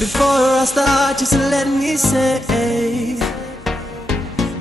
Before I start, just let me say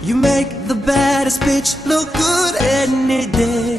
You make the baddest bitch look good any day.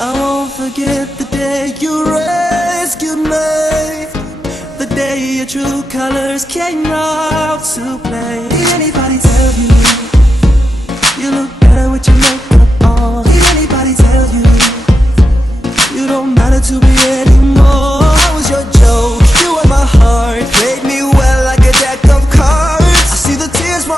I won't forget the day you rescued me. The day your true colors came out to play. Did anybody tell you You look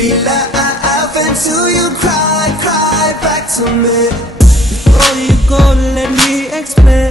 Be laughing till you cry, cry back to me. Before you go, let me explain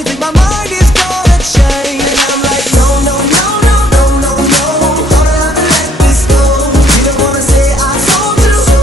you think my mind is gonna change. And I'm like no, no, no, no, no, no, no. Gonna have let this go. You don't wanna say I told you so,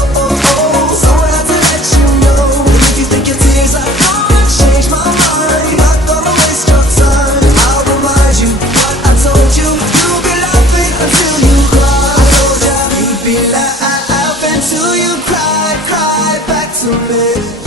So I have to let you know. And if you think your tears are gonna change my mind Not gonna waste your time. I'll remind you what I told you. You'll be laughing until you cry. I told ya you'd be laughing till you cry, cry back to me.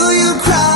You cry,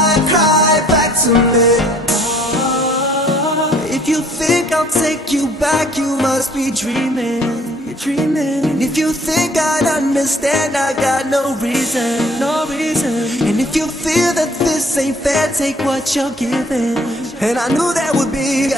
if you think I'll take you back, you must be dreaming. You're dreaming. If you think I'd understand, I got no reason, no reason. And if you feel that this ain't fair, take what you're giving. And I knew that would be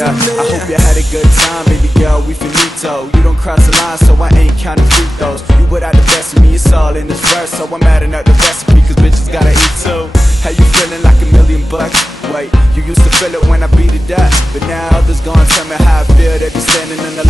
Yeah. I hope you had a good time, baby girl, we finito. You don't cross the line, so I ain't counting free throws You without the best of me, it's all in this verse. So I'm adding up the recipe, cause bitches gotta eat too. How you feeling like a million bucks? Wait, you used to feel it when I beat it up. But now others gonna tell me how I feel. They be standing in the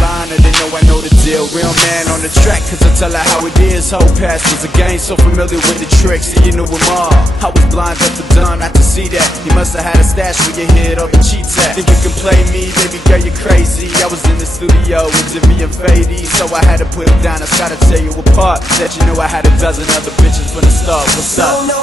Real man on the track, cause I tell her how it is. Whole past was a game, so familiar with the tricks. That you knew them all. I was blind up to dumb not to see that. You must have had a stash where your head over cheats at. Think you can play me, baby girl, you're crazy. I was in the studio with Jimmy and Fady So I had to put it down, I gotta tear you apart Let you know I had a dozen other bitches from the start, what's up?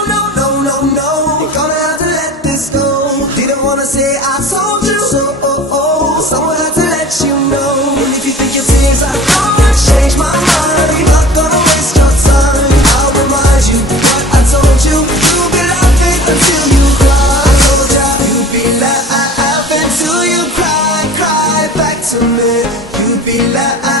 Bila